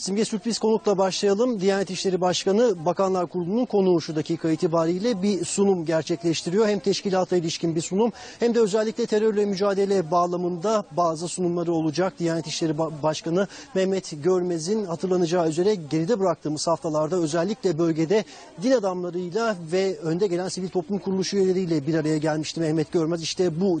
Simge sürpriz konukla başlayalım. Diyanet İşleri Başkanı Bakanlar Kurulu'nun konuğu şu dakika itibariyle bir sunum gerçekleştiriyor. Hem teşkilata ilişkin bir sunum hem de özellikle terörle mücadele bağlamında bazı sunumları olacak. Diyanet İşleri Ba- Başkanı Mehmet Görmez'in hatırlanacağı üzere geride bıraktığımız haftalarda özellikle bölgede din adamlarıyla ve önde gelen sivil toplum kuruluşu üyeleriyle bir araya gelmişti Mehmet Görmez. İşte bu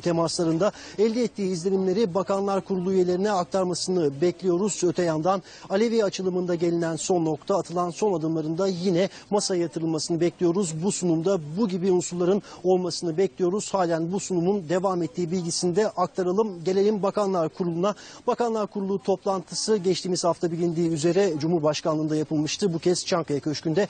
temaslarında elde ettiği izlenimleri Bakanlar Kurulu üyelerine aktarmasını bekliyoruz. Öte yandan Alevi açılımında gelinen son nokta atılan son adımlarında yine masaya yatırılmasını bekliyoruz. Bu sunumda bu gibi unsurların olmasını bekliyoruz. Halen bu sunumun devam ettiği bilgisini de aktaralım. Gelelim Bakanlar Kurulu'na. Bakanlar Kurulu toplantısı geçtiğimiz hafta bilindiği üzere Cumhurbaşkanlığında yapılmıştı. Bu kez Çankaya Köşkü'nde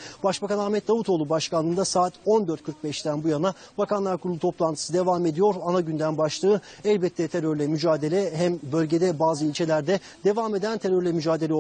Başbakan Ahmet Davutoğlu başkanlığında saat 14.45'ten bu yana Bakanlar Kurulu toplantısı devam ediyor. Ana gündem başlığı elbette terörle mücadele hem bölgede bazı ilçelerde devam eden terörle mücadele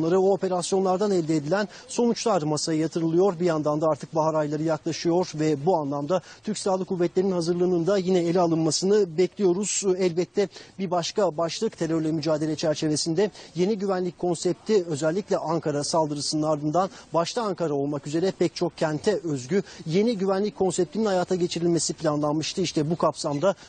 operasyonları o operasyonlardan elde edilen sonuçlar masaya yatırılıyor. Bir yandan da artık bahar ayları yaklaşıyor ve bu anlamda Türk Silahlı Kuvvetleri'nin hazırlığının da yine ele alınmasını bekliyoruz. Elbette bir başka başlık terörle mücadele çerçevesinde yeni güvenlik konsepti özellikle Ankara saldırısının ardından başta Ankara olmak üzere pek çok kente özgü yeni güvenlik konseptinin hayata geçirilmesi planlanmıştı. İşte bu kapsamda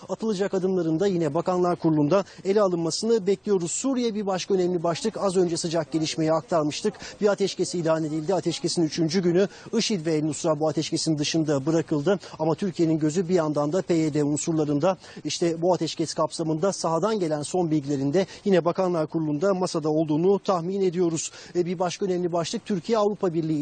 atılacak adımların da yine Bakanlar Kurulu'nda ele alınmasını bekliyoruz. Suriye bir başka önemli başlık. Az önce sıcak gelişmeyi aktarmıştık. Bir ateşkes ilan edildi. Ateşkesin 3. günü IŞİD ve El Nusra bu ateşkesin dışında bırakıldı. Ama Türkiye'nin gözü bir yandan da PYD unsurlarında işte bu ateşkes kapsamında sahadan gelen son bilgilerinde yine Bakanlar Kurulu'nda masada olduğunu tahmin ediyoruz. E, bir başka önemli başlık Türkiye-Avrupa Birliği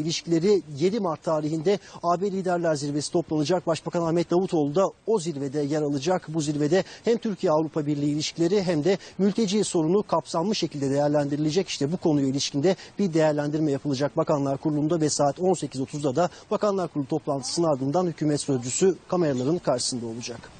ilişkileri 7 Mart tarihinde AB Liderler Zirvesi toplanacak. Başbakan Ahmet Davutoğlu da o zirvede yer alacak. Bu zirvede hem Türkiye-Avrupa Birliği ilişkileri hem de mülteci sorunu kapsamlı şekilde değerlendirilecek. İşte bu konuya ilişkinde bir değerlendirme yapılacak Bakanlar Kurulu'nda ve saat 18.30'da da Bakanlar Kurulu toplantısının ardından hükümet sözcüsü kameraların karşısında olacak.